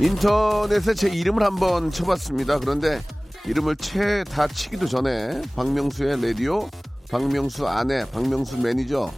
인터넷에 제 이름을 한번 쳐봤습니다. 그런데 이름을 채 다 치기도 전에 박명수의 라디오 박명수 아내 박명수 매니저.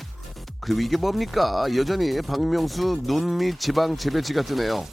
그리고 이게 뭡니까? 여전히 박명수 눈밑 지방 재배치가 뜨네요.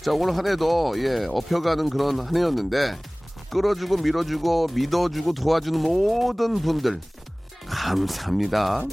자, 올 한 해도, 예, 업혀가는 그런 한 해였는데, 끌어주고, 밀어주고, 믿어주고, 도와주는 모든 분들, 감사합니다.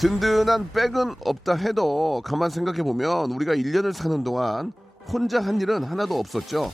든든한 백은 없다 해도 가만 생각해 보면 우리가 1년을 사는 동안 혼자 한 일은 하나도 없었죠.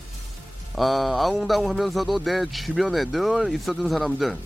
아, 아웅다웅 하면서도 내 주변에 늘 있어준 사람들,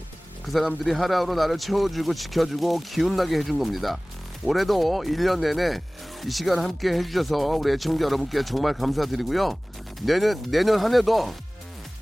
그 사람들이 하루하루 나를 채워주고 지켜주고 기운나게 해준 겁니다. 올해도 1년 내내 이 시간 함께 해주셔서 우리 애청자 여러분께 정말 감사드리고요. 내년, 내년 한 해도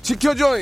지켜줘!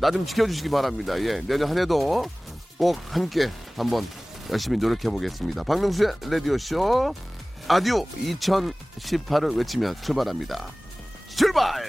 나좀 지켜주시기 바랍니다. 예, 내년 한 해도 꼭 함께 한번 열심히 노력해 보겠습니다. 박명수의 라디오쇼. 아디오 2018을 외치며 출발합니다. 출발!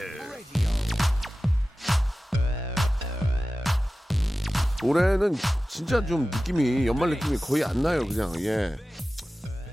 올해는 진짜 좀 느낌이 연말 느낌이 거의 안 나요 그냥. 예.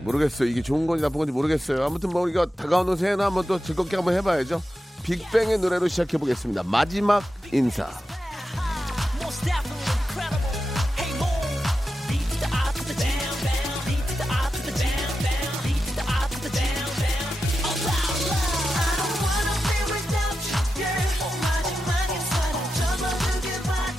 모르겠어요. 이게 좋은 건지 나쁜 건지 모르겠어요. 아무튼 뭐 우리가 다가오는 새해는 한번 또 즐겁게 한번 해봐야죠. 빅뱅의 노래로 시작해 보겠습니다. 마지막 인사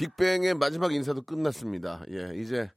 빅뱅의 마지막 인사도 끝났습니다. 예 이제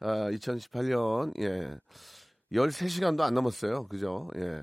아, 2018년 예. 13시간도 안 남았어요. 그죠? 예.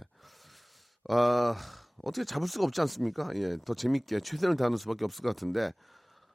아, 어떻게 잡을 수가 없지 않습니까? 예, 더 재밌게 최선을 다하는 수밖에 없을 것 같은데,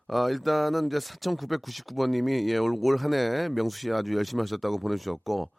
아, 일단은 이제 4,999번 님이 예, 올 한 해 명수 씨 아주 열심히 하셨다고 보내 주셨고,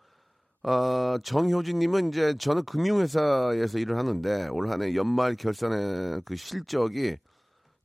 아, 정효진 님은 이제 저는 금융회사에서 일을 하는데 올 한 해 연말 결산의 그 실적이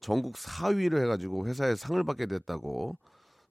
전국 4위를 해가지고 회사에 상을 받게 됐다고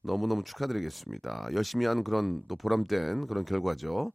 너무너무 축하드리겠습니다. 열심히 한 그런 또 보람된 그런 결과죠.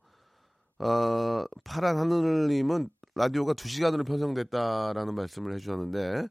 어, 파란 하늘님은 라디오가 2시간으로 편성됐다라는 말씀을 해주셨는데,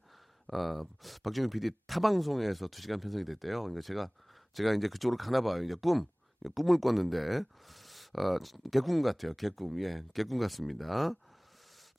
어, 박정희 PD 타방송에서 2시간 편성이 됐대요. 그러니까 제가, 제가 이제 그쪽으로 가나 봐요. 이제 꿈, 꿈을 꿨는데, 어, 개꿈 같아요. 개꿈. 예, 개꿈 같습니다.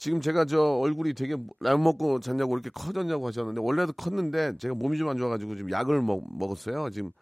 지금 제가 저 얼굴이 되게 라면 먹고 잤냐고 이렇게 커졌냐고 하셨는데, 원래도 컸는데, 제가 몸이 좀 안 좋아가지고 지금 약을 먹, 먹었어요. 지금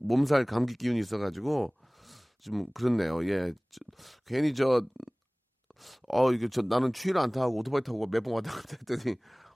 몸살 감기 기운이 있어가지고, 좀 그렇네요. 예. 저, 괜히 저, 어, 이게 저 나는 추위를 안 타고 오토바이 타고 몇번 왔다 갔다 했더니,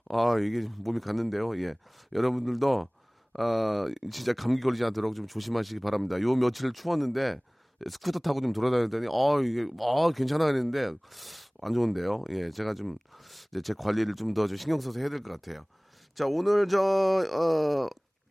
아, 이게 몸이 갔는데요. 예. 여러분들도, 아, 진짜 감기 걸리지 않도록 좀 조심하시기 바랍니다. 요 며칠 추웠는데, 스쿠터 타고 좀 돌아다녔더니, 아, 이게, 아, 괜찮아 했는데, 안 좋은데요. 예. 제가 좀, 이제 제 관리를 좀 더 좀 신경 써서 해야 될 것 같아요. 자, 오늘 저, 어,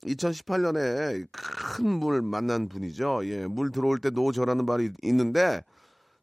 2018년에 큰 물 만난 분이죠. 예, 물 들어올 때 노 저으라는 말이 있는데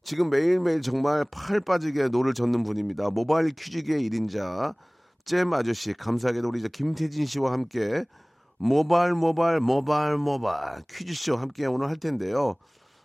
지금 매일매일 정말 팔 빠지게 노를 젓는 분입니다. 모바일 퀴즈계의 1인자 잼 아저씨 감사하게도 우리 이제 김태진 씨와 함께 모바일 모바일 모바일 모바일 퀴즈쇼 함께 오늘 할 텐데요.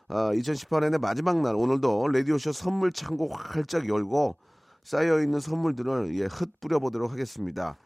아, 2018년의 마지막 날 오늘도 라디오쇼 선물 창고 활짝 열고 쌓여 있는 선물들을 예, 흩 뿌려보도록 하겠습니다.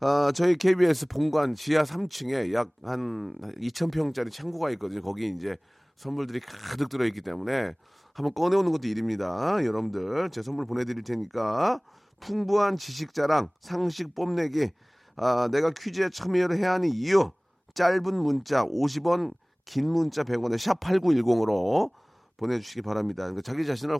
아, 저희 KBS 본관 지하 3층에 약 한 2,000평짜리 창고가 있거든요. 거기 이제 선물들이 가득 들어있기 때문에 한번 꺼내오는 것도 일입니다. 여러분들 제 선물 보내드릴 테니까 풍부한 지식 자랑, 상식 뽐내기, 아, 내가 퀴즈에 참여를 해야 하는 이유, 짧은 문자 50원, 긴 문자 100원에 샵 8910으로 보내주시기 바랍니다. 그러니까 자기 자신을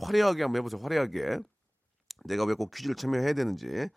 화려하게 한번 해보세요. 화려하게. 내가 왜 꼭 퀴즈를 참여해야 되는지.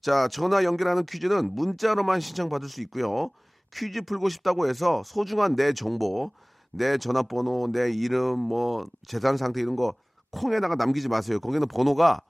자, 전화 연결하는 퀴즈는 문자로만 신청받을 수 있고요. 퀴즈 풀고 싶다고 해서 소중한 내 정보, 내 전화번호, 내 이름, 뭐 재산 상태 이런 거 콩에다가 남기지 마세요. 거기는 번호가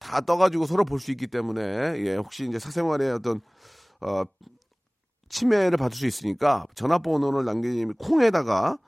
다 떠가지고 서로 볼 수 있기 때문에 예, 혹시 이제 사생활에 어떤 어, 침해를 받을 수 있으니까 전화번호를 남기면 콩에다가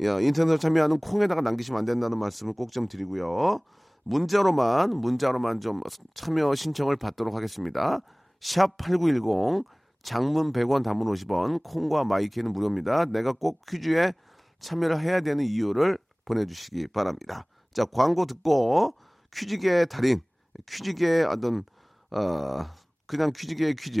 예, 인터넷 참여하는 콩에다가 남기시면 안 된다는 말씀을 꼭 좀 드리고요. 문자로만 문자로만 좀 참여 신청을 받도록 하겠습니다. 샵 8910 장문 100원 단문 50원 콩과 마이케이는 무료입니다. 내가 꼭 퀴즈에 참여를 해야 되는 이유를 보내주시기 바랍니다. 자 광고 듣고 퀴즈계의 달인 퀴즈계의 어떤 어, 그냥 퀴즈계의 퀴즈.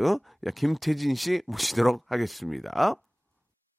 야, 김태진 씨 모시도록 하겠습니다.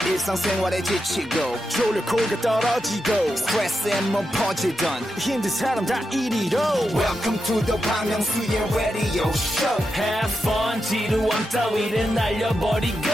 일상생활에 지치고, 졸려 코가 떨어지고, 스트레스에 몸 퍼지던, 힘든 사람 다 이리로. welcome to the Bang Myung-soo's radio show. Have fun 지루함 따위를 날려버리고.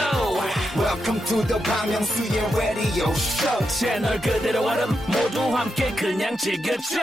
Welcome to the Bang Myung-soo's radio show. 채널 그대로 얼음 모두 함께 그냥 즐겨줘.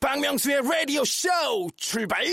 박명수의 라디오 쇼 출발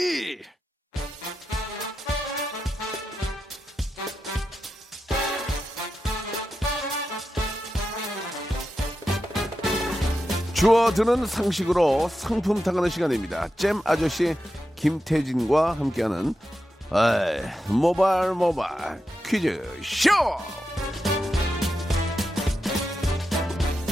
주어드는 상식으로 상품 타가는 시간입니다. 잼 아저씨 김태진과 함께하는 모발 모발 퀴즈 쇼.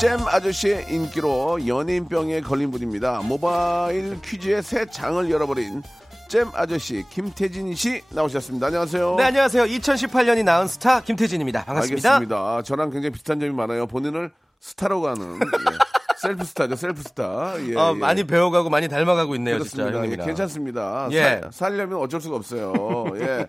잼 아저씨의 인기로 연예인병에 걸린 분입니다. 모바일 퀴즈의 새 장을 열어버린 잼 아저씨 김태진 씨 나오셨습니다. 안녕하세요. 네, 안녕하세요. 2018년이 나은 스타 김태진입니다. 반갑습니다. 알겠습니다. 저랑 굉장히 비슷한 점이 많아요. 본인을 스타로 가는 예. 셀프 스타죠, 셀프 스타. 예, 어, 예. 많이 배워가고 많이 닮아가고 있네요, 진짜 그렇습니다. 예, 형님이랑. 괜찮습니다. 예. 살, 살려면 어쩔 수가 없어요. 예.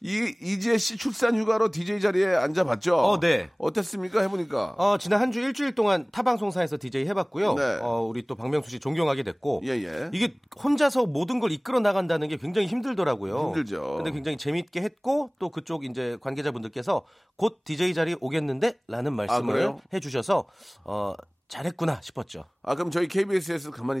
이 이지혜 씨 출산 휴가로 DJ 자리에 앉아봤죠. 어, 네. 어땠습니까? 해보니까. 어, 지난 한 주 일주일 동안 타 방송사에서 DJ 해봤고요. 네. 어, 우리 또 박명수 씨 존경하게 됐고. 예, 예. 이게 혼자서 모든 걸 이끌어 나간다는 게 굉장히 힘들더라고요. 힘들죠. 근데 굉장히 재밌게 했고 또 그쪽 이제 관계자분들께서 곧 DJ 자리에 오겠는데? 라는 말씀을 아? 해주셔서 어, 잘했구나 싶었죠. 아 그럼 저희 KBS에서 가만히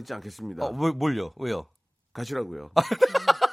있지 않겠습니다. 어, 뭘, 뭘요? 왜요? 가시라고요.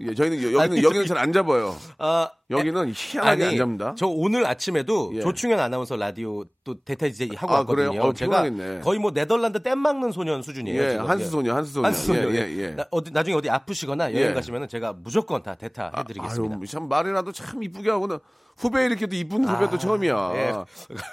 예, 저희는 여- 여기는 아니, 여기는 잘 안 잡아요. 아, 여기는 희한하게 안 잡니다. 저 오늘 아침에도 예. 조충현 아나운서 라디오 또 대타 DJ 하고 아, 왔거든요. 그래요? 어, 제가 피곤하겠네. 거의 뭐 네덜란드 땜 막는 소년 수준이에요. 예, 지금. 한스소녀, 한스소녀. 한스소녀. 예, 예, 예, 예. 나, 어디, 나중에 어디 아프시거나 여행 예. 가시면 제가 무조건 다 대타 해 드리겠습니다. 아유, 참 말이라도 참 이쁘게 하고는 후배 이렇게도 이쁜 후배도 처음이야. 예.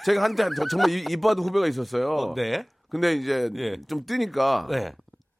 제가 한때 한- 정말 이- 이뻐하던 후배가 있었어요. 어, 네. 근데 이제 예. 좀 뜨니까 네.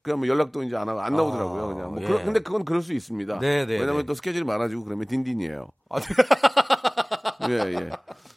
그냥 뭐 연락도 이제 안, 하고 안 나오더라고요. 아, 그냥 뭐 예. 그러- 근데 그건 그럴 수 있습니다. 네, 네, 왜냐면 네. 또 스케줄이 많아지고 그러면 딘딘이에요. 아, 네. 예, 예.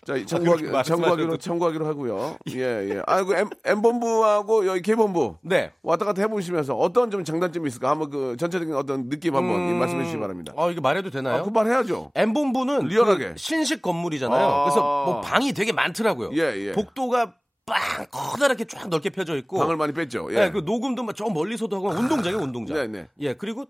자, 참고하기, 참고하기로, 참고하기로 하고요. 예, 예. 아이고, M, M본부하고 여기 K본부. 네. 왔다 갔다 해보시면서 어떤 좀 장단점이 있을까? 한번 그 전체적인 어떤 느낌 한번 음, 말씀해 주시기 바랍니다. 어, 이거 말해도 되나요? 아, 그 말 해야죠. M본부는 리얼하게. 그 신식 건물이잖아요. 아. 그래서 뭐 방이 되게 많더라고요. 예, 예. 복도가 빵 커다랗게 쫙 넓게 펴져 있고 방을 많이 뺐죠. 예. 네, 그 녹음도 막 저 멀리서도 하고 운동장이에요, 운동장. 네, 네. 예, 그리고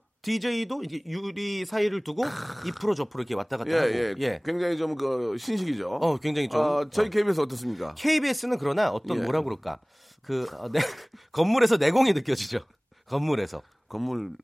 DJ도 이게 유리 사이를 두고 입으로 저프로 이렇게 왔다 갔다 예, 하고. 예. 예. 굉장히 좀 그 신식이죠. 어, 굉장히 좀 아, 저희 KBS 어떻습니까? KBS는 그러나 어떤 예. 뭐라 그럴까? 그 어, 내, 건물에서 내공이 느껴지죠. 건물에서. 건물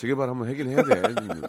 재개발 한번 하긴 해야 돼.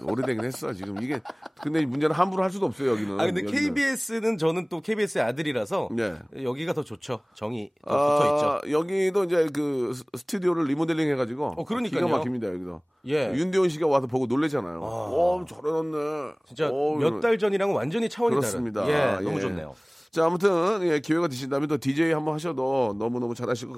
오래되긴 했어. 지금 이게 근데 문제는 함부로 할 수도 없어요 여기는. 아 근데 여기는. KBS는 저는 또 KBS의 아들이라서 네. 여기가 더 좋죠. 정이 더 붙어 있죠. 아, 여기도 이제 그 스- 스튜디오를 리모델링 해가지고 어, 그러니까요. 기가 막힙니다 여기도. 예. 윤대원 씨가 와서 보고 놀래잖아요. 와 잘해놨네. 진짜 어, 몇달 전이랑은 완전히 차원이 그렇습니다. 다른. 예, 너무 예. 좋네요. 자 아무튼 예, 기회가 되신다면 또 DJ 한번 하셔도 너무 너무 잘하실 것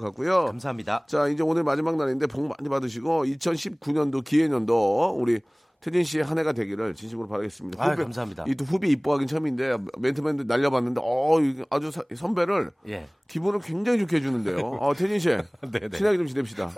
같고요. 감사합니다. 자 이제 오늘 마지막 날인데 복 많이 받으시고 2019년도 기해년도 우리 태진 씨의 한 해가 되기를 진심으로 바라겠습니다. 아유, 감사합니다. 이 또 후배 이뻐하긴 처음인데 멘트맨도 날려봤는데 어 아주 사- 선배를 예. 기분을 굉장히 좋게 해주는데요. 아 태진 씨 네네. 친하게 좀 지냅시다.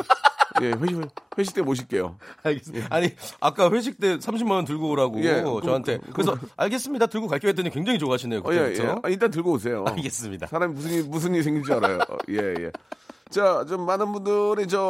예 회식 회식 때 모실게요. 알겠습니다. 아니 아까 회식 때 30만 원 들고 오라고 예, 저한테 그- 그- 그 래서 알겠습니다 들고 갈게요 했더니 굉장히 좋아하시네요. 어, 예. 예. 아, 일단 들고 오세요. 알겠습니다. 사람이 무슨 일, 무슨 일이 생길 줄 알아요. 어, 예, 예. 자, 좀 많은 분들이 저,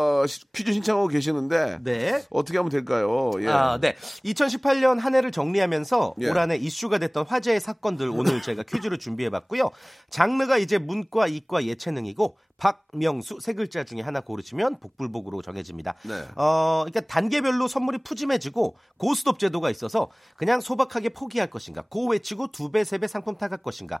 어, 시- 퀴즈 신청하고 계시는데. 네. 어떻게 하면 될까요? 예. 아, 네. 2018년 한 해를 정리하면서 예. 올한해 이슈가 됐던 화제의 사건들 오늘 제가 퀴즈를 준비해 봤고요. 장르가 이제 문과, 이과, 예체능이고 박명수 세 글자 중에 하나 고르시면 복불복으로 정해집니다. 네. 어, 그러니까 단계별로 선물이 푸짐해지고 고스톱 제도가 있어서 그냥 소박하게 포기할 것인가, 고 외치고 두 배, 세 배 상품 타갈 것인가,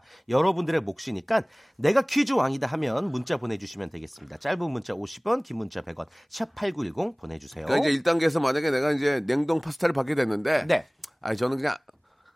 여러분들의 몫이니까 내가 퀴즈 왕이다 하면 문자 보내주시면 되겠습니다. 짧은 문자 50원, 긴 문자 100원, 샵 #8910 보내주세요. 그러니까 이제 1단계에서 만약에 내가 이제 냉동 파스타를 받게 됐는데 네. 아니 저는 그냥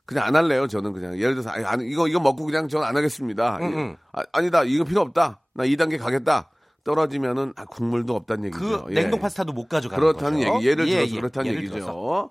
그냥 안 할래요. 저는 그냥 예를 들어서 아니, 이거 이거 먹고 그냥 저는 안 하겠습니다. 음. 아, 아니다. 이거 필요 없다. 나 2단계 가겠다. 떨어지면은 아, 국물도 없다는 그 얘기죠. 예. 냉동 파스타도 못 가져가는 그렇다는 거죠. 얘기. 예를 예, 들어서 예. 그렇다는 예를 얘기죠. 들어서.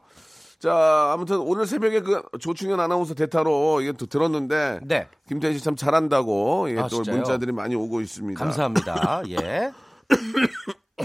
자, 아무튼 오늘 새벽에 그 조충현 아나운서 대타로 이게 또 들었는데 네. 김태희 씨참 잘한다고 예, 아, 또 진짜요? 문자들이 많이 오고 있습니다. 감사합니다. 예.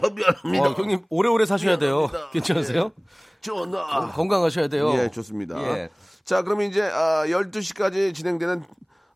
어, 미안합니다. 어, 형님 오래오래 사셔야 돼요. 괜찮으세요? 전화. 건강하셔야 돼요. 예, 좋습니다. 예. 자, 그러면 이제 아, 12시까지 진행되는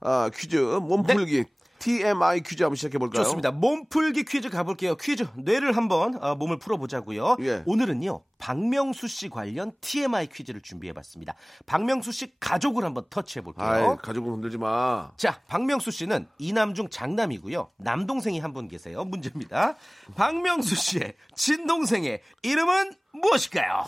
아, 퀴즈 몸풀기 TMI 퀴즈 한번 시작해 볼까요? 네. 좋습니다. 몸풀기 퀴즈 가볼게요. 퀴즈 뇌를 한번 어, 몸을 풀어보자고요. 예. 오늘은요 박명수 씨 관련 TMI 퀴즈를 준비해봤습니다. 박명수 씨 가족을 한번 터치해 볼게요. 아이, 가족은 흔들지 마. 자, 박명수 씨는 이남 중 장남이고요. 남동생이 한 분 계세요. 문제입니다. 박명수 씨의 친동생의 이름은 무엇일까요?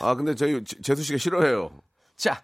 아, 근데 저희 제- 재수 씨가 싫어해요. 자,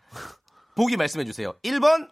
보기 말씀해 주세요. 1번,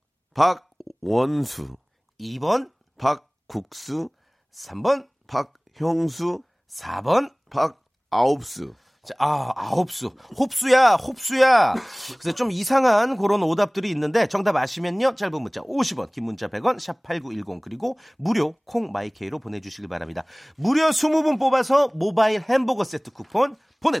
박원수, 2번, 박국수, 3번, 박형수, 4번. 박아홉수. 자, 아, 아홉수. 홉수야, 홉수야. 그래서 좀 이상한 그런 오답들이 있는데 정답 아시면요. 짧은 문자 50원, 긴 문자 100원, 샵 8910 그리고 무료 콩 마이케이로 보내 주시길 바랍니다. 무려 20분 뽑아서 모바일 햄버거 세트 쿠폰 보내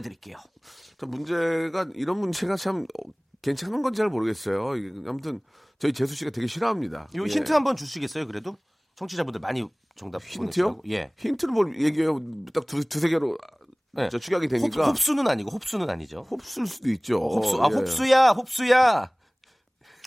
드릴게요. 자, 문제가 이런 문제가 참 어, 괜찮은 건지 잘 모르겠어요. 아무튼 저희 재수 씨가 되게 싫어합니다. 요 예. 힌트 한번 주시겠어요? 그래도 청취자분들 많이 정답 힌트요? 예. 힌트를 뭘 얘기해요? 딱 두, 두세 개로 네. 저 추격이 홉, 되니까 홉 수는 아니고 홉수는 아니죠. 홉수일 수도 있죠. 홉수. 아, 예. 홉수야, 홉수야.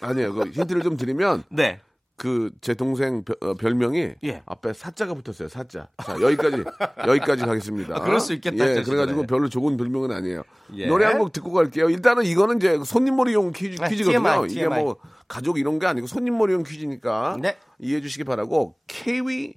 아니에요. 그 힌트를 좀 드리면 네. 그 제 동생 별, 어, 별명이 예. 앞에 사자가 붙었어요. 사자. 자 여기까지 여기까지 가겠습니다. 아, 그럴 수 있겠다, 예, 저 그래 가지고 시절에. 별로 좋은 별명은 아니에요. 예. 노래 한 곡 듣고 갈게요. 일단은 이거는 이제 손님몰이용 퀴즈, 아, 퀴즈거든요. TMI, 이게 TMI. 뭐 가족 이런 게 아니고 손님몰이용 퀴즈니까 네. 이해해 주시기 바라고 케위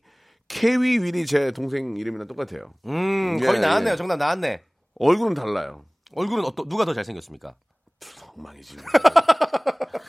케위 윌이 제 동생 이름이랑 똑같아요. 음, 예, 거의 나왔네요. 예. 정답 나왔네. 얼굴은 달라요. 얼굴은 어떠, 누가 더 잘생겼습니까? 엉망이지.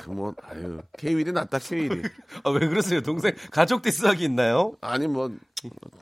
그뭐 아유 케이윌이 낫다 케이윌이. 아, 왜 그러세요? 동생 가족 디스하기 있나요? 아니 뭐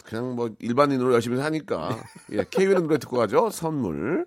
그냥 뭐 일반인으로 열심히 사니까 예, 케이윌은 노래 듣고 가죠 선물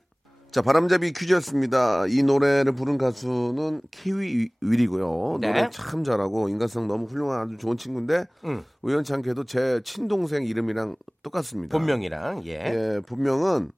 자 바람잡이 퀴즈였습니다 이 노래를 부른 가수는 케이윌 윌이고요 네. 노래 참 잘하고 인간성 너무 훌륭한 아주 좋은 친구인데 음. 우연치 않게도 제 친동생 이름이랑 똑같습니다 본명이랑 예. 예 본명은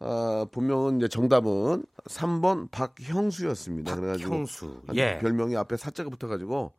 아, 본명은 이제 정답은 3번 박형수였습니다. 그래가지고 박형수. 예. 별명이 앞에 사자가 붙어가지고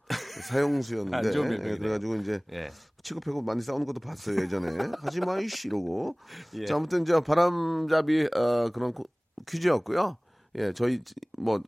사형수였는데 예. 그래가지고 이제 예. 치고패고 많이 싸우는 것도 봤어요 예전에 하지마 이씨 이러고 예. 자 아무튼 이제 바람잡이 어, 그런 코- 퀴즈였고요 예 저희 뭐,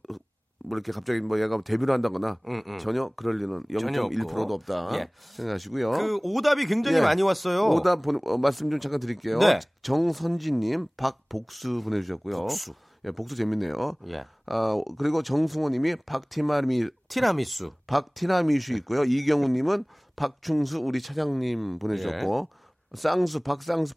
뭐 이렇게 갑자기 뭐 얘가 데뷔를 한다거나 음, 음. 전혀 그럴 리는 전혀 0.1%도 없고. 없다 예. 생각하시고요 그 오답이 굉장히 예. 많이 왔어요. 오답 보내, 어, 말씀 좀 잠깐 드릴게요 네. 정선지님 박복수 보내주셨고요 복수. 예, 복수 재밌네요 예. 아 그리고 정승호님이 박티마미 티라미수. 박티라미슈 있고요. 이경우님은 박충수 우리 차장님 보내주셨고 예. 쌍수 박쌍수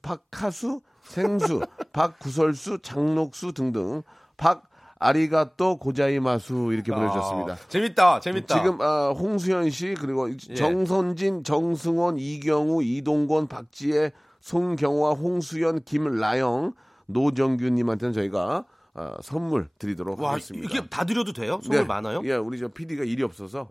박카수 생수 박구설수 장록수 등등 박 아리가 또 고자이마수 이렇게 보내주셨습니다. 아, 재밌다. 재밌다. 지금 아, 홍수현 씨 그리고 예. 정선진, 정승원, 이경우, 이동건, 박지혜, 송경화, 홍수연, 김라영, 노정규님한테는 저희가 아, 선물 드리도록 와, 하겠습니다. 이게 다 드려도 돼요? 선물 네. 많아요? 예, 우리 저 PD가 일이 없어서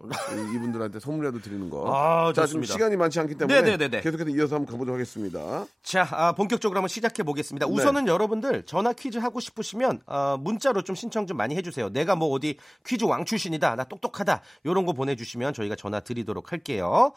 이- 이분들한테 선물이라도 드리는 거. 아, 자, 지금. 시간이 많지 않기 때문에 네네네네. 계속해서 이어서 한번 가보도록 하겠습니다. 자, 아, 본격적으로 한번 시작해 보겠습니다. 네. 우선은 여러분들 전화 퀴즈 하고 싶으시면 아, 문자로 좀 신청 좀 많이 해주세요. 내가 뭐 어디 퀴즈 왕 출신이다, 나 똑똑하다 이런 거 보내주시면 저희가 전화 드리도록 할게요.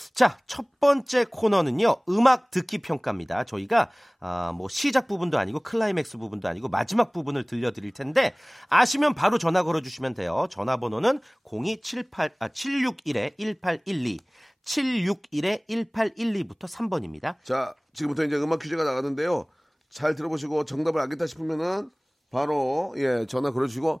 자, 첫 번째 코너는요 음악 듣기 평가입니다. 저희가 아, 뭐 시작 부분도 아니고 클라이맥스 부분도 아니고 마지막 부분을 들려드릴 텐데 아시면 바로 전화 걸어주시면 돼요. 전화번호는 0278 아, 761에 1812. 761에 1812부터 3번입니다. 자, 지금부터 이제 음악 퀴즈가 나가는데요. 잘 들어보시고 정답을 알겠다 싶으면은 바로 예 전화 걸어주시고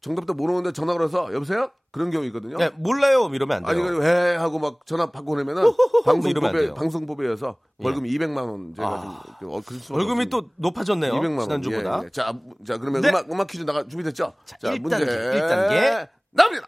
정답도 모르는데 전화 걸어서 여보세요? 그런 경우 있거든요. 네, 몰라요 이러면 안 아니 돼요. 그왜 하고 막 전화 받고 이러면 안 방송법에 돼요. 방송법에여서 벌금 200만 원 제가 아. 좀 어, 그럴 수밖에 월급이 없습니다. 또 높아졌네요. 200만 원. 지난주보다. 예, 예. 자, 자 그러면 네. 음악 음악 퀴즈 나가 준비됐죠? 자, 1단계, 1단계. 나옵니다.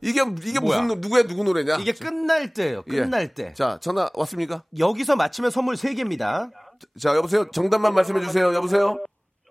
이게 이게 뭐야? 무슨 노- 누구의 누구 노래냐? 이게 끝날 때예요. 예. 끝날 때. 자, 전화 왔습니까? 여기서 맞히면 선물 3개입니다. 자, 여보세요. 정답만 말씀해 주세요. 여보세요.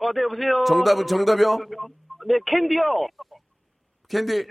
어, 네, 여보세요. 정답은 정답이요? 네, 캔디요. 캔디.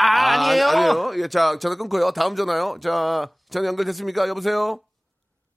아, 아니에요. 아니에요. 예, 자, 전화 끊고요. 다음 전화요. 자, 전화 연결됐습니까? 여보세요.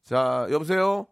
자, 여보세요.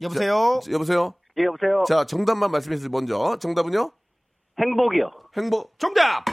여보세요. 자, 여보세요. 예, 여보세요. 자, 정답만 말씀해 주세요. 먼저. 정답은요? 행복이요. 행복. 정답.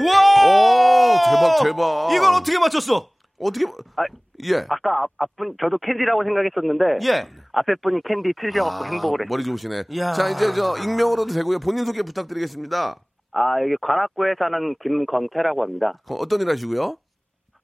우와! 오, 대박, 대박. 이걸 어떻게 맞췄어? 어떻게 아, 예. 아까 앞, 앞분, 저도 캔디라고 생각했었는데, 예. 앞에 분이 캔디 틀려갖고 행복을 했어요. 머리 좋으시네. 이야. 자, 이제 저 익명으로도 되고요. 본인 소개 부탁드리겠습니다. 아, 여기 관악구에 사는 김건태라고 합니다. 어, 어떤 일 하시고요?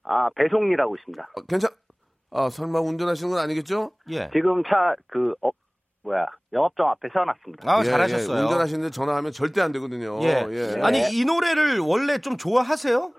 아, 배송 일하고 있습니다. 어, 괜찮 아, 설마 운전하시는 건 아니겠죠? 예. 지금 차, 그, 어, 뭐야, 영업장 앞에 세워놨습니다. 아, 예, 잘하셨어요. 예, 운전하시는데 전화하면 절대 안 되거든요. 예. 예. 아니, 이 노래를 원래 좀 좋아하세요?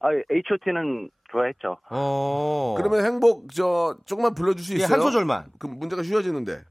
아, H.O.T.는 좋아했죠. 어. 그러면 행복 저 조금만 불러줄 수 예, 있어요? 한 소절만. 그 문제가 쉬워지는데.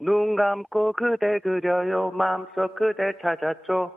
눈 감고 그댈 그려요, 마음속 그댈 찾았죠.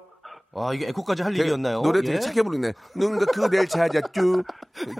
와, 이게 에코까지 할 일이었나요? 노래 되게 예? 착해 부르네. 누군가 그댈 찾았쭈.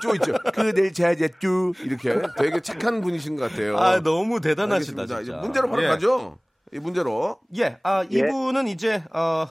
쪼 있죠. 그댈 찾았쭈. 이렇게 되게 착한 분이신 것 같아요. 아, 너무 대단하시다, 알겠습니다. 진짜. 이제 문제로 바로 예. 가죠. 이 문제로. 예, 아, 예. 이분은 이제, 어,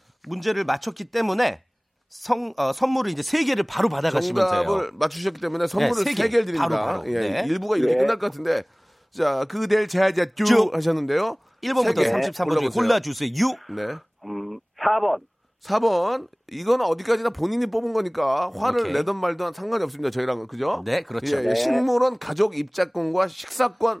문제를 맞췄기 때문에 성, 어, 선물을 이제 세 개를 바로 받아가시면 정답을 돼요. 맞추셨기 때문에 선물을 세세 개. 개를 드립니다. 바로, 바로. 예, 네. 일부가 이렇게 예. 끝날 것 같은데. 자, 그댈 찾았쭈 쭉. 하셨는데요. 1번부터 세개 33번 중에. 골라주세요. 6. 네. 음, 4번. 4번. 이건 어디까지나 본인이 뽑은 거니까 화를 오케이. 내던 말던 상관이 없습니다. 저희랑 그죠? 네, 그렇죠. 예, 예. 식물원 가족 입장권과 식사권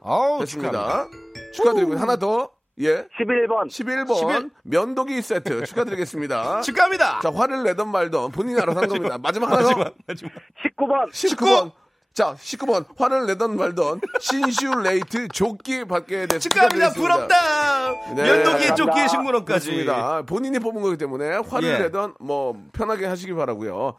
어우, 됐습니다. 축하드리고요. 하나 더. 예. 11번. 11번 11. 면도기 세트 축하드리겠습니다. 축하합니다. 자, 화를 내던 말던 본인이 알아서 한 겁니다. 마지막 하나 더. 마지막, 마지막. 19번. 19번. 자, 19번. 화를 내던 말던 신슈레이트 조끼 받게 됐습니다. 축하합니다. 부럽다. 네. 감사합니다. 조끼에 식물원까지. 그렇습니다. 본인이 뽑은 거기 때문에 화를 예. 내던 뭐 편하게 하시기 바라고요.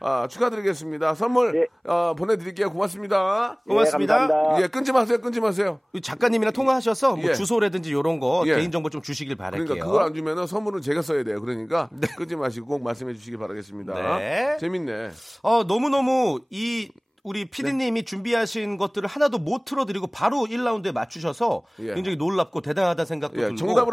아, 축하드리겠습니다. 선물 예. 어, 보내드릴게요. 고맙습니다. 고맙습니다. 예. 예, 끊지 마세요. 끊지 마세요. 이 작가님이랑 통화하셔서 뭐 예. 주소라든지 이런 거 예. 개인정보 좀 주시길 바랄게요. 그러니까 그걸 안 주면은 선물은 제가 써야 돼요. 그러니까 끊지 마시고 꼭 말씀해 주시기 바라겠습니다. 네. 재밌네. 어, 너무너무 이 우리 피디님이 준비하신 것들을 하나도 못 틀어드리고 바로 1라운드에 맞추셔서 예. 굉장히 놀랍고 대단하다 생각도 예, 들고 정답을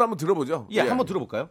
한번 들어보죠. 예, 한번 들어볼까요?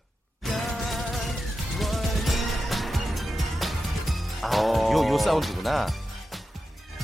요, 요 사운드구나.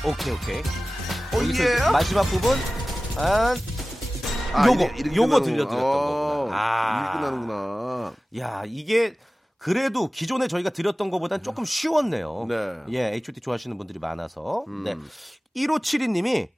오케이, 오케이. 여기서 이제 예. 마지막 부분, 아, 아, 요거, 이렇게 요거 끝나는구나. 들려드렸던 어, 거구나. 아. 이렇게 끝나는구나. 야, 이게 그래도 기존에 저희가 드렸던 것보단 조금 쉬웠네요. 네. 음. 예, H.O.T 좋아하시는 분들이 많아서. 네. 1572님이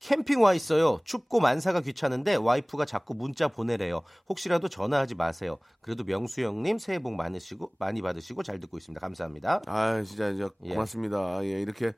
캠핑 와 있어요. 춥고 만사가 귀찮은데 와이프가 자꾸 문자 보내래요. 혹시라도 전화하지 마세요. 그래도 명수 형님 새해 복 많으시고 많이 받으시고 잘 듣고 있습니다. 감사합니다. 아, 진짜 이제 예. 고맙습니다. 예, 이렇게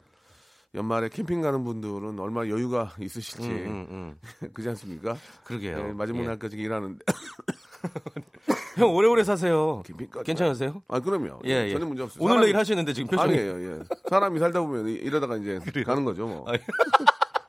연말에 캠핑 가는 분들은 얼마나 여유가 있으실지 음, 음, 음. 그지 않습니까? 그러게요. 예, 마지막 예. 날까지 일하는데 형 오래오래 사세요. 캠핑까지. 괜찮으세요? 아, 그럼요. 예, 예. 전혀 문제 없어요. 오늘 사람이- 내일 하시는데 지금 표정이 아니에요. 예. 사람이 살다 보면 이- 이러다가 이제 가는 거죠, 뭐. 아,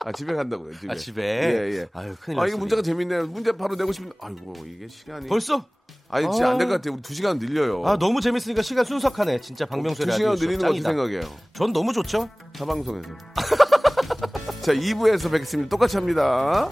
아, 집에 간다고요, 집에. 아, 집에. 예, 예. 아유, 큰일 아, 이게. 문제가 재밌네요. 문제 바로 내고 싶은데, 아이고, 이게 시간이. 벌써? 아니, 진짜 안 될것 아. 같아요. 우리 두 시간 늘려요. 아 너무 재밌으니까 시간 순삭하네. 진짜 박명수 두 라디오 시간 쇼 늘리는 거 어떻게 짱이다. 생각해요? 전 너무 좋죠. 타방송에서. 자, 2부에서 뵙겠습니다. 똑같이 합니다.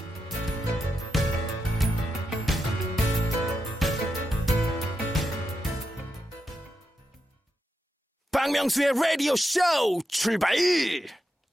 박명수의 라디오 쇼 출발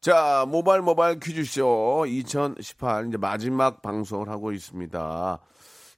자, 모바일 모바일 퀴즈쇼 2018 이제 마지막 방송을 하고 있습니다.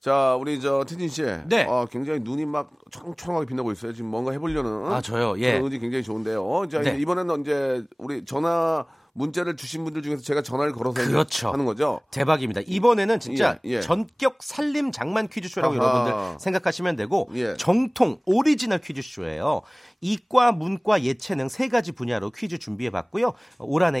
자, 우리 저 태진 씨, 네. 어, 굉장히 눈이 막 초롱초롱하게 빛나고 있어요. 지금 뭔가 해보려는 아 저요. 예. 의지 굉장히 좋은데요. 자, 네. 이제 이번에는 이제 우리 전화 문자를 주신 분들 중에서 제가 전화를 걸어서 그렇죠. 하는 거죠. 대박입니다. 이번에는 진짜 예, 예. 전격 살림 장만 퀴즈쇼라고 아하. 여러분들 생각하시면 되고 예. 정통 오리지널 퀴즈쇼예요. 이과, 문과, 예체능 세 가지 분야로 퀴즈 준비해 봤고요. 올 한해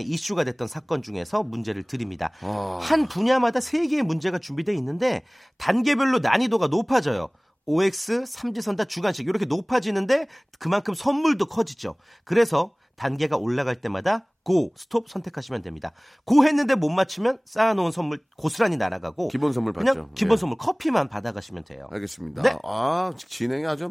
이슈가 됐던 사건 중에서 문제를 드립니다. 아. 한 분야마다 세 개의 문제가 준비되어 있는데 단계별로 난이도가 높아져요. OX, 삼지선다, 주관식 이렇게 높아지는데 그만큼 선물도 커지죠. 그래서 단계가 올라갈 때마다 고, 스톱 선택하시면 됩니다. 고 했는데 못 맞추면 쌓아놓은 선물 고스란히 날아가고 기본 선물 그냥 받죠. 기본 예. 선물 커피만 받아가시면 돼요. 알겠습니다. 네. 아 진행이 아주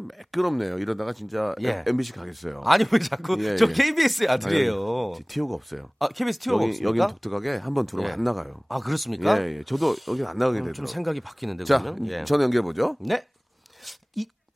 매끄럽네요. 이러다가 진짜 예. MBC 가겠어요. 아니 왜 자꾸 예, 저 예. KBS의 아들이에요. 아니, 티오가 없어요. 아 KBS 티오가 여기 없습니까? 여기는 독특하게 한번 들어오면 예. 안 나가요. 아 그렇습니까? 예, 예. 저도 여기 안 나가게 음, 되더라고요. 좀 생각이 바뀌는데 자, 그러면 예. 전화 연결해 보죠. 네.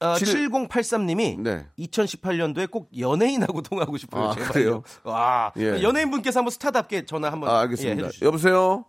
이, 어, 칠- 7083님이 네. 2018년도에 꼭 연예인하고 통하고 싶어요. 아, 제발요. 그래요? 와, 예. 연예인분께서 한번 스타답게 전화 한번 아, 예, 알겠습니다. 해주시죠. 여보세요.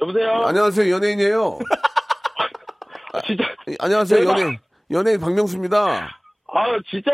여보세요? 안녕하세요, 연예인이에요. 진짜, 예, 안녕하세요, 대박. 연예인. 연예인 박명수입니다. 아, 진짜,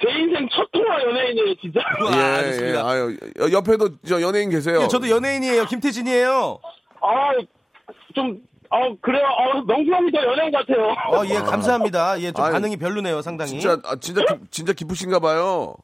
제 인생 첫 통화 연예인이에요, 진짜. 와, 예, 예. 아유, 여- 옆에도 저 연예인 계세요. 예, 저도 연예인이에요. 김태진이에요. 아, 좀, 아, 그래요. 아, 명수 형이 더 연예인 같아요. 어, 예, 감사합니다. 예, 좀 아이, 반응이 별로네요, 상당히. 진짜, 아, 진짜, 기, 진짜 기쁘신가 봐요.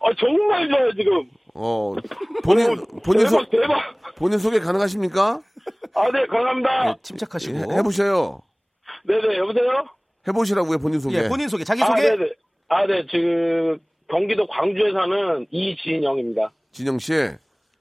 아, 정말 좋아요, 지금. 어, 본인, 어, 본인 소, 대박, 대박. 본인 소개 가능하십니까? 아, 네, 감사합니다. 예, 침착하시고. 해- 해보세요. 네네, 여보세요? 해보시라고요, 본인 소개. 예, 본인 소개, 자기 아, 소개. 네네. 아, 네, 지금, 경기도 광주에 사는 이진영입니다. 진영 씨,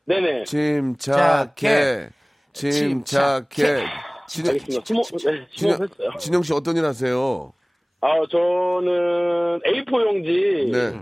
네네. 침착해. 침착해. 진영, 알겠습니다. 수모, 네, 진영, 수모했어요. 진영 씨 어떤 일 하세요? 아, 저는 A4 용지 네.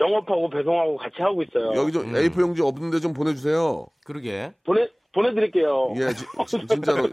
영업하고 배송하고 같이 하고 있어요. 여기 좀 A4 용지 없는데 좀 보내주세요. 그러게. 보내 보내드릴게요. 예, 지- 지- 진짜로.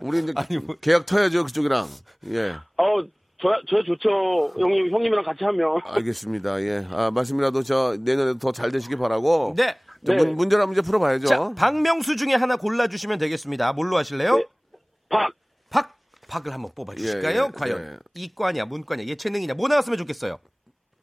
우리 이제 아니, 뭐- 계약 터야죠, 그쪽이랑. 예, 어, 저, 저 좋죠. 형님, 형님이랑 같이 하면. 알겠습니다. 예. 아, 말씀이라도 저 내년에도 더 잘 되시길 바라고. 네. 저 네. 문, 문제를 한번 이제 풀어봐야죠. 자, 박명수 중에 하나 골라주시면 되겠습니다. 뭘로 하실래요? 네. 박, 박! 박을 한번 뽑아주실까요? 예, 예, 과연 예. 이과냐, 문과냐, 예체능이냐, 뭐 나왔으면 좋겠어요?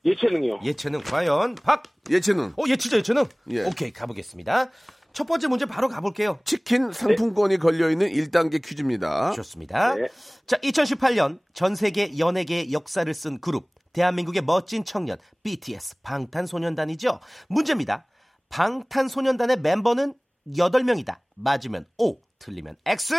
예체능이요. 예체능 과연 박! 예체능. 어, 예, 진짜 예체능? 예. 오케이, 가보겠습니다. 첫 번째 문제 바로 가볼게요. 치킨 상품권이 걸려있는 1단계 퀴즈입니다. 좋습니다. 네. 자, 2018년 전 세계 연예계의 역사를 쓴 그룹, 대한민국의 멋진 청년, BTS, 방탄소년단이죠. 문제입니다. 방탄소년단의 멤버는 8명이다. 맞으면 O, 틀리면 X,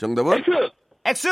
정답은? X! X!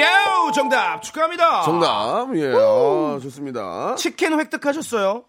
야우! 정답! 축하합니다! 정답. 예. 아, 좋습니다. 치킨 획득하셨어요.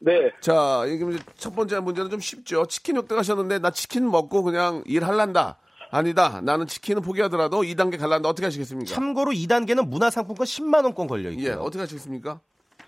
네. 자, 이게 이제 첫 번째 문제는 좀 쉽죠. 치킨 획득하셨는데 나 치킨 먹고 그냥 일할란다. 아니다. 나는 치킨은 포기하더라도 2단계 갈란다. 어떻게 하시겠습니까? 참고로 2단계는 문화상품권 10만 원권 걸려 있고요. 예, 어떻게 하시겠습니까?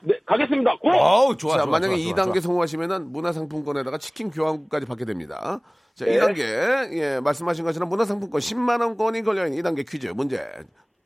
네, 가겠습니다. 고! 어우, 좋아, 자, 좋아, 만약에 좋아, 2단계 좋아. 성공하시면은 문화상품권에다가 치킨 교환까지 받게 됩니다. 자, 네. 2단계. 예, 말씀하신 것처럼 문화상품권 10만원권이 걸려있는 2단계 퀴즈 문제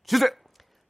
주세요.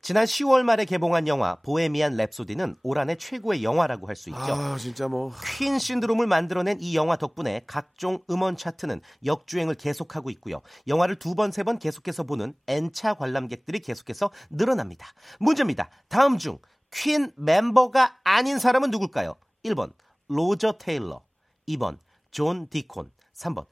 지난 10월 말에 개봉한 영화 보헤미안 랩소디는 올 한해 최고의 영화라고 할 수 있죠. 아, 진짜 뭐. 퀸 신드롬을 만들어낸 이 영화 덕분에 각종 음원 차트는 역주행을 계속하고 있고요. 영화를 두 번, 세 번 계속해서 보는 N차 관람객들이 계속해서 늘어납니다. 문제입니다. 다음 중 퀸 멤버가 아닌 사람은 누굴까요? 1번 로저 테일러, 2번 존 디콘, 3번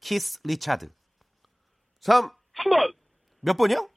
키스 리차드. 3. 3번! 몇 번이요?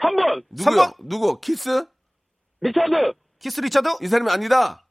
3번! 누구요? 삼 번. 누구? 키스? 리차드! 키스 리차드? 이 사람이 아니다.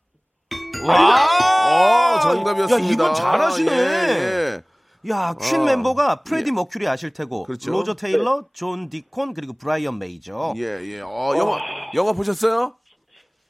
와! 어, 정답이었습니다. 야, 이건 잘하시네. 예, 예. 야, 퀸 어. 멤버가 프레디 머큐리 아실 테고, 그렇죠. 로저 테일러, 존 디콘, 그리고 브라이언 메이죠. 예, 예. 어, 영화, 영화 보셨어요?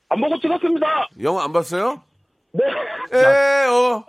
안 보고 찍었습니다! 영화 안 봤어요? 네! 에어,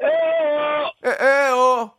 에어! 에, 에어,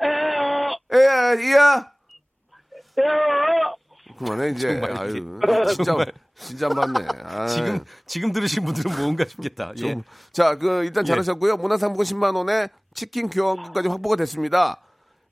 에어! 에, 이야. 에어! 그만해, 이제. 정말, 아유, 진짜, 진짜 안 봤네. 아. 지금, 지금 들으신 분들은 뭔가 싶겠다. 예. 좀- 자, 그, 일단 잘하셨고요. 문화상품권 10만 원에 치킨 교환권까지 확보가 됐습니다.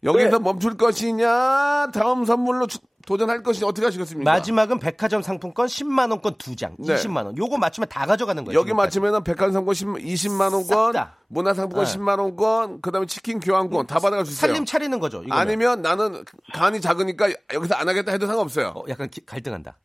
여기서 네. 멈출 것이냐, 다음 선물로 주- 도전할 것이냐, 어떻게 하시겠습니까? 마지막은 백화점 상품권 10만 원권 2장, 네. 20만 원. 요거 맞추면 다 가져가는 거예요. 여기. 맞추면은 백화점상권 20만 싹 원권, 다. 문화 상품권 네. 10만 원권, 그다음에 치킨 교환권 다 받아갈 수 있어요. 살림 차리는 거죠. 이거는. 아니면 나는 간이 작으니까 여기서 안 하겠다 해도 상관없어요. 어, 약간 기- 갈등한다.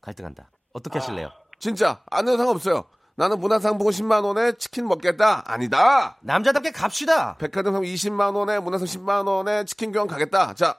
갈등한다. 어떻게 하실래요? 진짜 안 해도 상관없어요. 나는 문화상품권 10만 원에 치킨 먹겠다. 아니다. 남자답게 갑시다. 백화점 상품 20만 원에 문화상 10만 원에 치킨 교환 가겠다. 자,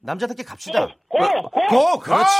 남자답게 갑시다. 고! 고! 고! 그렇지!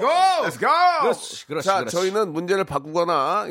고! Let's go. 그렇지, 그렇지, 자, 그렇지. 저희는 문제를 바꾸거나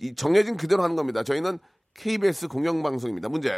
이 정해진 그대로 하는 겁니다. 저희는 KBS 공영방송입니다. 문제.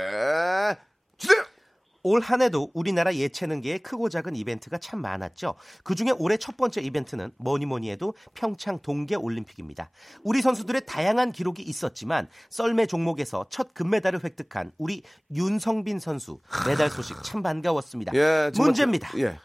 올 한 해도 우리나라 예체능계에 크고 작은 이벤트가 참 많았죠. 그 중에 올해 첫 번째 이벤트는 뭐니 뭐니 해도 평창 동계 올림픽입니다. 우리 선수들의 다양한 기록이 있었지만 썰매 종목에서 첫 금메달을 획득한 우리 윤성빈 선수 메달 소식 참 반가웠습니다. 예, 문제입니다. 저- 예.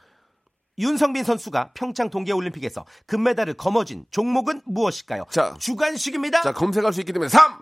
윤성빈 선수가 평창 동계 올림픽에서 금메달을 거머쥔 종목은 무엇일까요? 자. 주관식입니다. 자, 검색할 수 있기 때문에 3,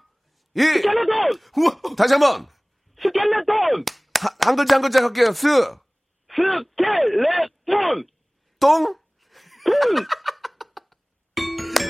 2, 스켈레톤! 다시 한 번. 스켈레톤! 한, 한 글자 한 글자 갈게요. 스, 스켈레톤! 똥,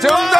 정답!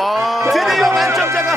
와, 드디어 만점자가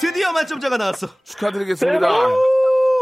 드디어 만점자가 나왔어. 축하드리겠습니다.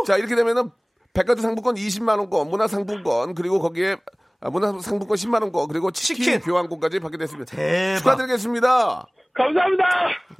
자, 이렇게 되면은 백화점 상품권 20만 원권, 문화 상품권, 그리고 거기에 아, 문화 상품권 10만 원권, 그리고 치킨, 치킨. 교환권까지 받게 됐습니다. 대박. 축하드리겠습니다. 감사합니다!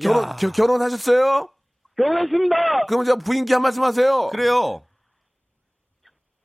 결혼 겨- 결혼하셨어요? 결혼했습니다! 그럼 저 부인께 한 말씀 하세요. 그래요.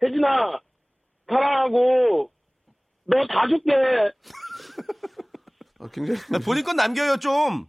혜진아, 사랑하고, 너 다 줄게. 아, 굉장히 본인 건 남겨요 좀.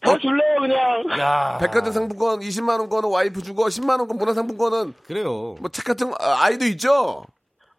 다 줄래요, 그냥. 야. 백화점 상품권 20만 원권은 와이프 주고 10만 원권 문화 상품권은 그래요. 뭐 책 같은 거, 아, 아이도 있죠.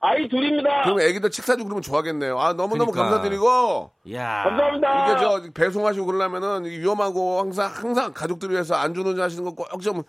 아이 둘입니다. 그럼 애기들 책 사주고 그러면 좋아하겠네요. 아 너무 너무 그러니까. 감사드리고 야. 감사합니다. 이게 저 배송하시고 그러려면은 위험하고 항상 항상 가족들 위해서 안전운전 하시는 거 꼭 좀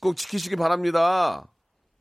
꼭 지키시기 바랍니다.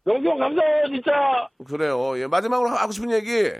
영수 형 감사해요, 진짜. 그래요. 예 마지막으로 하고 싶은 얘기.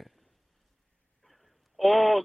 어,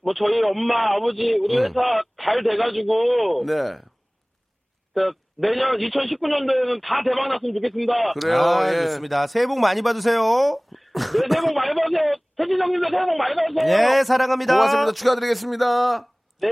뭐 저희 엄마, 아버지, 우리 회사 잘 돼가지고, 네저 내년 2019년도에는 다 대박 났으면 좋겠습니다. 그래요. 아, 예. 좋습니다. 새해 복 많이 받으세요. 네, 새해 복 많이 받으세요. 태진 형님도 새해 복 많이 받으세요. 네, 사랑합니다. 고맙습니다. 축하드리겠습니다. 네.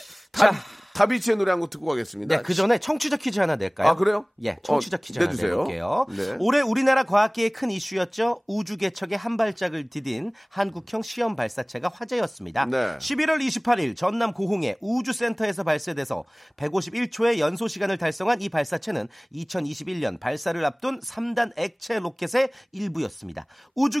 자, 다비치의 노래 한 곡 듣고 가겠습니다. 네, 그 전에 청취자 퀴즈 하나 낼까요? 아, 그래요? 예, 청취자 어, 퀴즈 하나 내주세요. 내볼게요. 네. 올해 우리나라 과학계의 큰 이슈였죠. 우주 개척의 한 발짝을 디딘 한국형 시험 발사체가 화제였습니다. 네. 11월 28일 전남 고흥의 우주센터에서 발사돼서 151초의 연소 시간을 달성한 이 발사체는 2021년 발사를 앞둔 3단 액체 로켓의 일부였습니다. 우주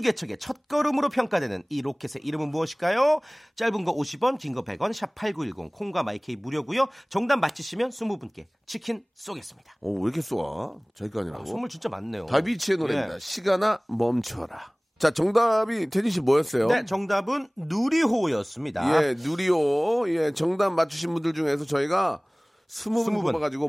개척의 첫 걸음으로 평가되는 이 로켓의 이름은 무엇일까요? 짧은 거 50원, 긴 거 100원, 샵 8910, 콩과 마이K 무료고요. 정답 맞히시면 20분께 치킨 쏘겠습니다. 오, 왜 이렇게 쏘아? 저희가 아니라고. 아, 선물 진짜 많네요. 다비치의 노래입니다. 예. 시간아 멈춰라. 자, 정답이 태진 씨 뭐였어요? 네, 정답은 누리호였습니다. 예, 누리오. 예, 정답 맞추신 분들 중에서 저희가 20분 스무 분. 뽑아가지고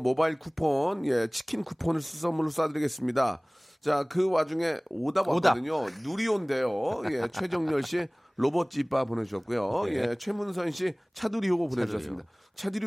모바일 쿠폰, 예, 치킨 쿠폰을 선물로 쏴드리겠습니다. 자, 그 와중에 오답 오답. 왔거든요. 누리오인데요. 예, 최정렬 씨 로봇집바 보내주셨고요. 네. 예, 최문선 씨 차두리오 보내주셨습니다. 차두리오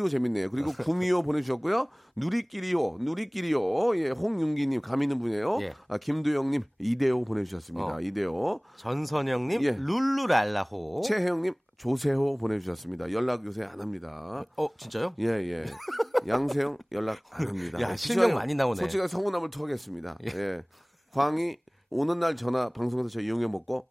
재밌네요. 그리고 구미오 보내주셨고요. 누리끼리오, 누리끼리오. 예, 홍윤기님 감 있는 분이에요. 예. 아, 김도영님 이대호 보내주셨습니다. 어. 이대호. 전선영님 예. 룰루랄라호. 최혜영님 조세호 보내주셨습니다. 연락 요새 안 합니다. 어, 진짜요? 예, 예. 양세형 연락 안 합니다. 야, 실명 많이 나오네. 솔직히 서운함을 토하겠습니다. 예. 광희 오는 날 전화 방송에서 저 이용해 먹고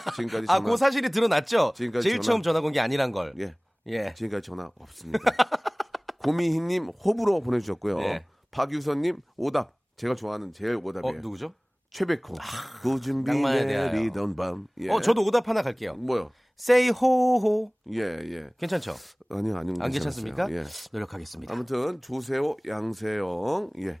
지금까지 전화 아, 그 사실이 드러났죠? 지금까지 제일 전화- 처음 전화 건 게 아니란 걸. 예. 예. 지금까지 전화 없습니다. 고미희님 호불호 보내주셨고요. 네. 박유선님 오답 제가 좋아하는 제일 어, 오답이에요. 누구죠? 최백호 그 준비 낭만에 대하여. 내리던 밤. 예. 어, 저도 오답 하나 갈게요. 뭐요? Say 호호. 예, 예. 괜찮죠? 아니요, 아니요. 안. 괜찮습니까? 예. 노력하겠습니다. 아무튼 조세호, 양세형 예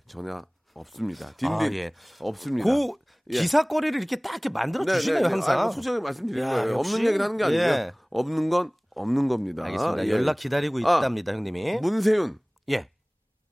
전화 없습니다. 딘딘 아, 예. 없습니다. 그 예. 기사거리를 이렇게 딱 이렇게 만들어 주시네요, 항상. 아, 솔직하게 말씀드린 야, 거예요. 없는 얘기를 하는 게 아니고요. 예. 없는 건 없는 겁니다. 알겠습니다. 예. 연락 기다리고 아, 있답니다, 형님이. 문세윤 예.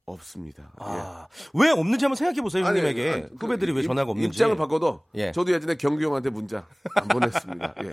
없습니다. 아, 왜 없는지 한번 생각해 보세요, 예. 아니, 형님에게. 아니, 그 후배들이 왜 입- 전화가 없는지. 입장을 바꿔도 예. 저도 예전에 경규 형한테 문자 안 보냈습니다. 예.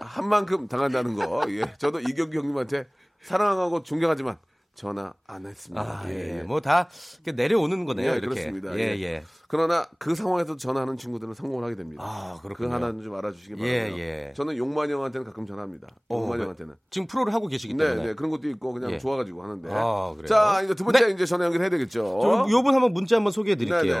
한 만큼 당한다는 거. 예. 저도 이경규 형님한테 사랑하고 존경하지만 전화 안 했습니다. 아, 예, 예. 예. 뭐다 내려오는 거네요, 예, 이렇게. 그렇습니다. 예, 예. 예. 그러나 그 상황에서 전화하는 친구들은 성공을 하게 됩니다. 아, 그 그렇군요. 하나는 좀 알아주시기 예, 바랍니다. 예. 저는 용만 형한테는 가끔 전화합니다. 어, 용만 왜? 형한테는. 지금 프로를 하고 계시기 네, 때문에. 네 그런 것도 있고 그냥 예. 좋아가지고 하는데. 아, 그래요? 자 이제 두 번째 이제 전화 연결해야 되겠죠. 저 요분 한번 문자 한번 소개해 드릴게요. 네,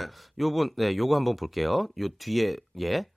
네. 요분 네, 요거 한번 볼게요. 요 뒤에 예.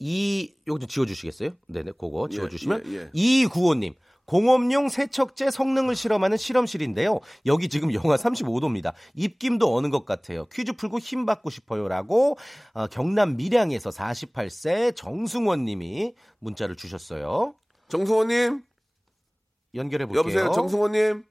이 요거 좀 지워 주시겠어요? 네, 네. 그거 지워 주시면 예, 예. 이구호 님. 공업용 세척제 성능을 실험하는 실험실인데요. 여기 지금 영하 35도입니다. 입김도 어는 것 같아요. 퀴즈 풀고 힘 받고 싶어요라고 어, 경남 밀양에서 48세 정승원 님이 문자를 주셨어요. 정승호님 연결해 볼게요. 여보세요, 정승호님.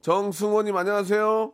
정승호님 안녕하세요.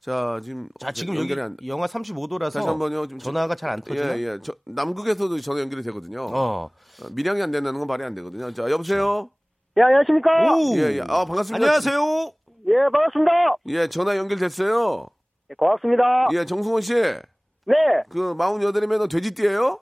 자, 지금 자, 지금 여기 연결이 안 영하 35도라서 다시 한번요. 좀 전화가 잘 안 터지네. 예, 예. 저, 남극에서도 전화 연결이 되거든요. 어. 어, 밀양이 안 된다는 건 말이 안 되거든요. 자, 여보세요? 예, 안녕하십니까? 오. 예, 예. 아, 반갑습니다. 안녕하세요. 예, 반갑습니다. 예, 전화 연결됐어요. 예, 고맙습니다. 예, 정승원 씨. 네, 그 48이면 돼지띠예요?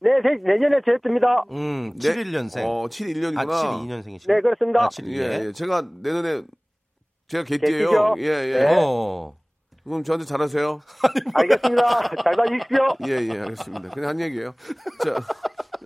네, 내- 내년에 제입니다. 음, 네? 71년생. 어, 71년이구나. 아, 72년생이시네. 네, 그렇습니다. 아, 71. 예, 예. 제가 내년에 제가 개띠예요. 개띠죠? 예, 예. 네. 어. 그럼 저한테 잘하세요. 알겠습니다. 잘 봐주십시오. 예, 예, 알겠습니다. 그냥 한 얘기예요. 자.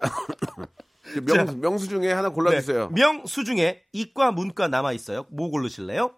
그 명, 명수 중에 하나 골라주세요. 네. 명수 중에 이과 문과 남아 있어요. 뭐 고르실래요?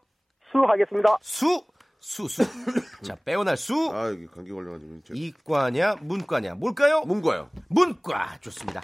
수 하겠습니다. 수, 수, 수. 자, 빼어날 수. 아, 이게 감기 걸려가지고. 저- 이과냐, 문과냐. 뭘까요? 문과요. 문과. 좋습니다.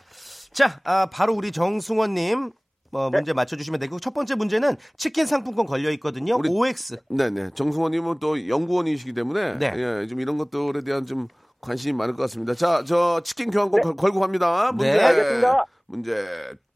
자, 아, 바로 우리 정승원님. 어, 문제 맞춰주시면 되고 첫 번째 문제는 치킨 상품권 걸려 있거든요. 우리- OX. 네네. 정승원님은 또 연구원이시기 때문에 네. 예, 좀 이런 것들에 대한 좀 관심이 많을 것 같습니다. 자, 저 치킨 교환권 걸- 걸고 갑니다. 문제, 네. 알겠습니다. 문제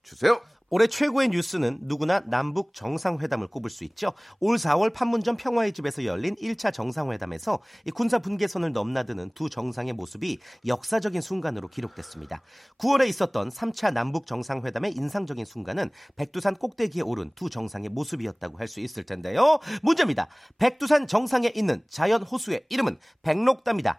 주세요. 올해 최고의 뉴스는 누구나 남북 정상회담을 꼽을 수 있죠. 올 4월 판문점 평화의 집에서 열린 1차 정상회담에서 이 군사 분계선을 넘나드는 두 정상의 모습이 역사적인 순간으로 기록됐습니다. 9월에 있었던 3차 남북 정상회담의 인상적인 순간은 백두산 꼭대기에 오른 두 정상의 모습이었다고 할 수 있을 텐데요. 문제입니다. 백두산 정상에 있는 자연 호수의 이름은 백록담이다.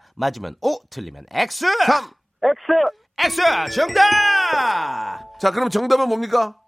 맞으면 O, 틀리면 X. 3. X! X 정답. 자, 그럼 정답은 뭡니까?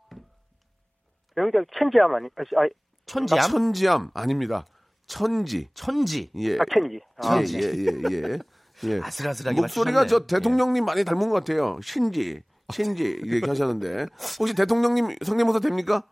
명절 천지암 아니, 아, 아, 천지암, 천지암 아닙니다. 천지. 천지. 예. 아, 천지. 아, 천지. 예, 예, 예. 예. 아슬아슬하게 목소리가 맞추셨네. 저 대통령님 많이 닮은 것 같아요. 신지, 신지 이렇게 하셨는데 혹시 대통령님 성대모사 됩니까?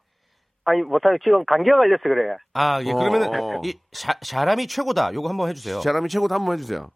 아니, 못하고 지금 감기가 걸려서 그래. 아, 예. 그러면은 어, 어. 이 샤, 샤람이 최고다. 요거 한번 해주세요. 사람이 최고다 한번 해주세요.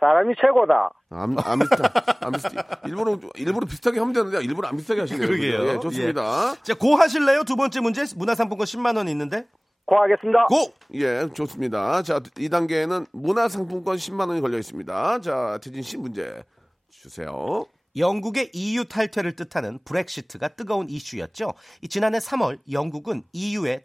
사람이 최고다. 안, 안 비슷하, 안 비슷, 일부러, 일부러 비슷하게 하면 되는데, 일부러 안 비슷하게 하시네요. 그러게요. 예, 좋습니다. 자, 고 하실래요? 두 번째 문제 문화상품권 10만 원 있는데. 고 하겠습니다. 고. 예, 좋습니다. 자, 이 단계에는 문화상품권 10만 원이 걸려 있습니다. 자, 태진 씨 문제 주세요. 영국의 EU 탈퇴를 뜻하는 브렉시트가 뜨거운 이슈였죠. 이 지난해 3월 영국은 EU의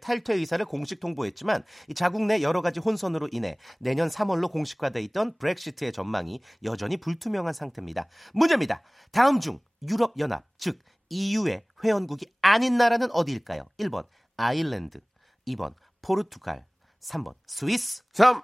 탈퇴 의사를 공식 통보했지만 이 자국 내 여러 가지 혼선으로 인해 내년 3월로 공식화돼 있던 브렉시트의 전망이 여전히 불투명한 상태입니다. 문제입니다. 다음 중 유럽 연합 즉 EU의 회원국이 아닌 나라는 어디일까요? 1번 아일랜드, 2번 포르투갈, 3번 스위스. 3,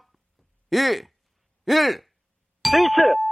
2, 1. 스위스!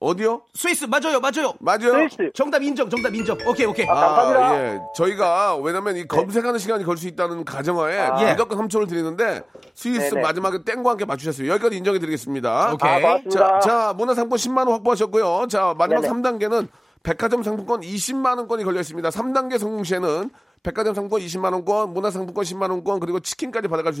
어디요? 스위스 맞아요, 맞아요. 맞아요? 스위스! 정답 인정, 정답 인정. 오케이, 오케이. 아, 감사합니다. 예. 저희가, 왜냐면 이 검색하는 시간이 걸 수 있다는 가정하에 예. 무조건 3초를 드리는데, 스위스 네네. 마지막에 땡과 함께 맞추셨어요. 여기까지 인정해 드리겠습니다. 오케이. 아, 고맙습니다. 자, 자, 문화상품 10만 원 확보하셨고요. 자, 마지막 네네. 3단계는 백화점 상품권 20만 원권이 걸려 있습니다. 3단계 성공 시에는 백화점 상품권 20만 원권, 문화상품권 10만 원권, 그리고 치킨까지 받아갈 수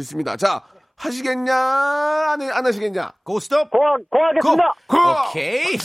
있습니다. 자, 하시겠냐? 안, 해- 안 하시겠냐? 고스톱. 고, 고 하겠습니다. 고! 오케이.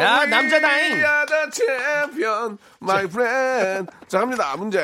야, 남자다잉. The champion, my friend. 자, 갑니다. 문제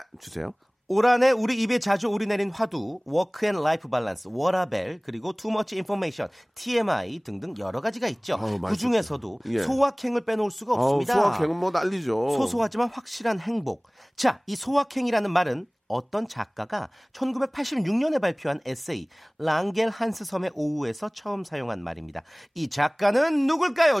주세요. 올 한해 우리 입에 자주 오르내린 화두, work and life balance, 워라밸, 그리고 too much information, TMI 등등 여러 가지가 있죠. 많이 그 중에서도 예. 소확행을 빼놓을 수가 없습니다. 소확행은 뭐 난리죠. 소소하지만 확실한 행복. 자, 이 소확행이라는 말은 어떤 작가가 1986년에 발표한 에세이 랑겔 한스 섬의 오후에서 처음 사용한 말입니다. 이 작가는 누굴까요?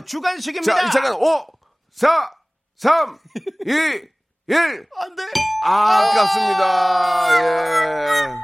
주간식입니다. 자, 이 잠깐 5, 4, 3, 2, 1. 안 돼. 아, 아깝습니다. 예.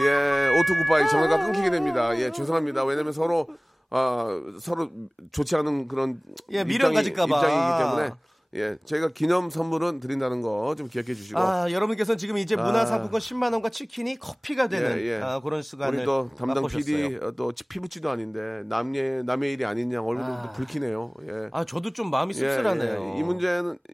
예, 오토굿바이 전화가 끊기게 됩니다. 예, 죄송합니다. 왜냐면 서로 아, 서로 좋지 않은 그런 예, 미련 가질까봐. 입장이기 때문에 예, 저희가 기념 선물은 드린다는 거 좀 기억해 주시고 아, 여러분께서는 지금 이제 문화상품권 10만 원과 치킨이 커피가 되는 예, 예. 아, 그런 시간을 우리 또 담당. PD 어, 또 피부치도 아닌데 남의 남의 일이 양 얼굴도 아. 불키네요. 예. 아, 저도 좀 마음이 예, 씁쓸하네요. 예. 이 문제는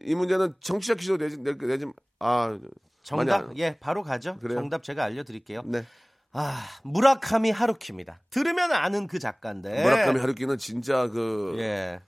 이 문제는 정치적 퀴즈 내지 내, 내지 아 정답 안- 예 바로 가죠. 그래요? 정답 제가 알려 드릴게요. 네. 아 무라카미 하루키입니다. 들으면 아는 그 작가인데. 무라카미 하루키는 진짜 그 예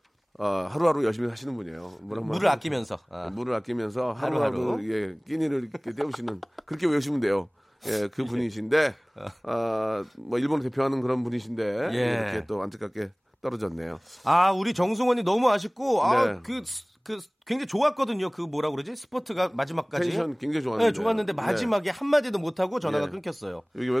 어, 하루하루 열심히 하시는 분이에요. 물 물을 아끼면서. 아. 물을 아끼면서 하루하루. 하루하루 예 끼니를 이렇게 때우시는 그렇게 외우시면 돼요. 예, 그 분이신데 아 뭐 일본을 대표하는 그런 분이신데 예. 이렇게 또 안타깝게 떨어졌네요. 아 우리 정승원이 너무 아쉽고 네. 아 그 그 굉장히 좋았거든요. 그 뭐라 그러지? 스포트가 마지막까지. 텐션 굉장히 좋았는데. 네, 좋았는데 마지막에 한 마디도 못 하고 전화가 예. 끊겼어요. 이게 왜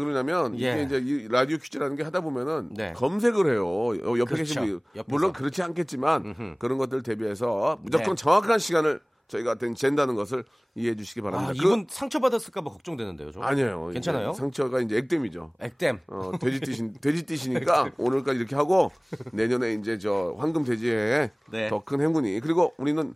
그러냐면 예. 이게 이제 이 라디오 퀴즈라는 게 하다 보면은 네. 검색을 해요. 어, 옆에 그렇죠. 계신 분. 물론 그렇지 않겠지만 그런 것들 대비해서 무조건 네. 정확한 시간을 저희가 된- 잰다는 것을 이해해 주시기 바랍니다. 아, 그- 이분 상처 받았을까봐 걱정되는데요. 저. 아니에요. 괜찮아요? 상처가 이제 액땜이죠. 액땜. 어, 돼지 띠신 돼지 띠시니까 오늘까지 이렇게 하고 내년에 이제 저 황금 돼지에 네. 더큰 행운이 그리고 우리는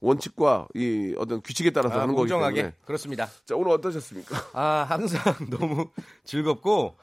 원칙과 이 어떤 규칙에 따라서 아, 하는 거기. 때문에 그렇습니다. 자 오늘 어떠셨습니까? 아, 항상 너무 즐겁고,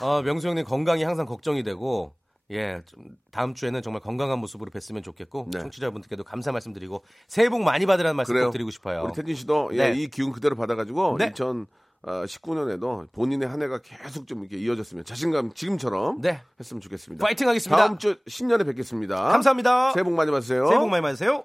어, 명수 형님 건강이 항상 걱정이 되고, 예, 좀 다음 주에는 정말 건강한 모습으로 뵀으면 좋겠고, 네. 청취자분들께도 감사 말씀드리고, 새해 복 많이 받으라는 말씀. 꼭 드리고 싶어요. 우리 태진 씨도 예, 네. 이 기운 그대로 받아가지고 네. 2019년에도 본인의 한 해가 계속 좀 이렇게 이어졌으면 자신감 지금처럼 네. 했으면 좋겠습니다. 파이팅 하겠습니다. 다음 주 신년에 뵙겠습니다. 감사합니다. 새해 복 많이 받으세요. 새해 복 많이 받으세요.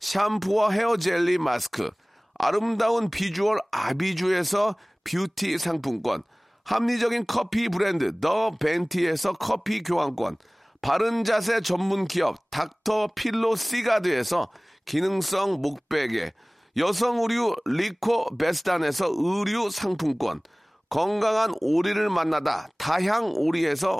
샴푸와 헤어 젤리 마스크, 아름다운 비주얼 아비주에서 뷰티 상품권, 합리적인 커피 브랜드 더 벤티에서 커피 교환권, 바른 자세 전문 기업 닥터 필로 시가드에서 기능성 목베개, 여성 의류 리코 베스단에서 의류 상품권, 건강한 오리를 만나다 다향 오리에서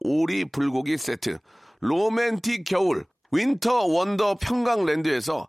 오리 불고기 세트, 로맨틱 겨울 winter wonder 평강랜드에서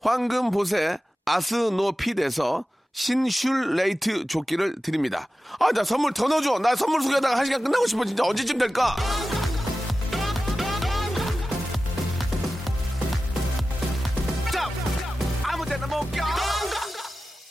황금보세 아스노핏에서 신슐레이트 조끼를 드립니다. 아, 나 선물 더 넣어줘. 나 선물 소개하다가 한 시간 끝나고 싶어. 진짜 언제쯤 될까?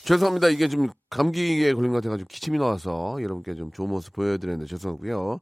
죄송합니다. 이게 좀 감기에 걸린 것 같아가지고 기침이 나와서 여러분께 좀 좋은 모습 보여드렸는데 죄송하고요.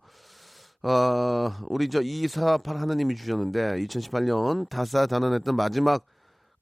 아, 우리 저 248 하나님이 주셨는데 2018년 다사다난했던 마지막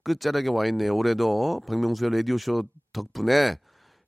끝자락에 와 있네요. 올해도 박명수의 라디오쇼 덕분에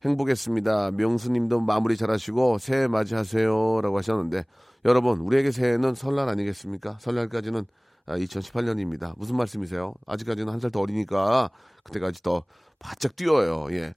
행복했습니다. 명수님도 마무리 잘하시고 새해 맞이하세요 라고 하셨는데 여러분 우리에게 새해는 설날 아니겠습니까? 설날까지는 2018년입니다. 무슨 말씀이세요? 아직까지는 한 살 더 어리니까 그때까지 더 바짝 뛰어요. 예.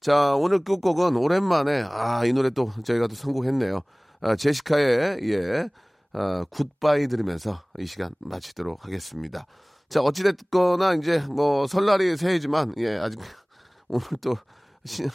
자 오늘 끝곡은 오랜만에 아 이 노래 또 저희가 또 선곡했네요. 아, 제시카의 예 아, 굿바이 들으면서 이 시간 마치도록 하겠습니다. 자 어찌됐거나 이제 뭐 설날이 새해지만 예 아직 오늘 또 신,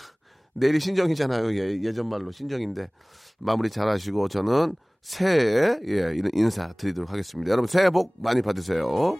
내일이 신정이잖아요. 예, 예전 말로 신정인데 마무리 잘 하시고 저는 새해에 예, 이런 인사 드리도록 하겠습니다. 여러분 새해 복 많이 받으세요.